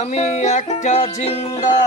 আমি একটা জিন্দা।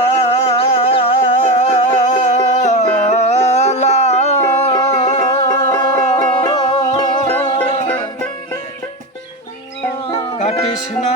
কাটিস না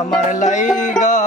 আমার লাইগা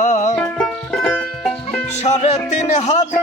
সাড়ে তিন হাজার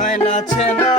হয় নাচে না।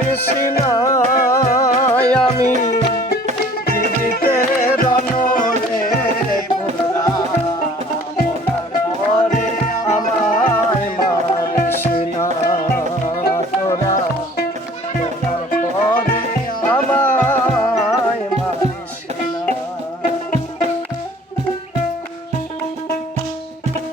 ensinar.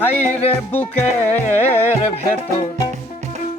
হাইরে বুকের ভেতর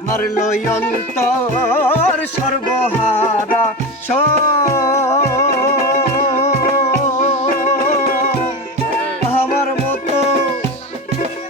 মারল অন্তর সর্বহারা ছ আমার মতো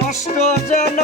কষ্ট যেন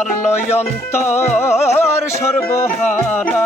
আমার লয়ন্তর সর্বহারা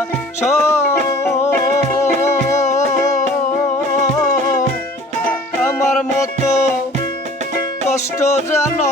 আমার মতো কষ্ট জানো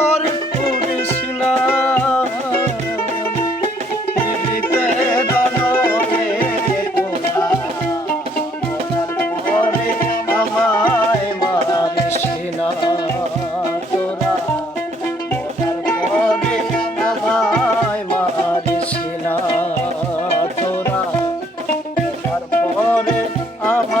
আমার